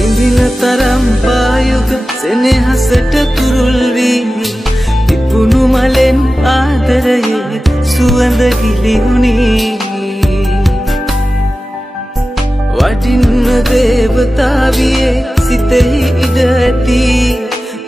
සිඳින තරම් පායුග සෙනෙහසට තුරුල් වී පිපුණු මලෙන් ආදරයේ සුවඳ ගිලිහුණේ. වටින්න දේවතාවියේ සිතෙහි ඉඩ ඇති.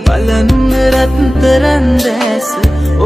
බලන්න රත්තරන් දැස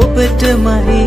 ඔබටමයි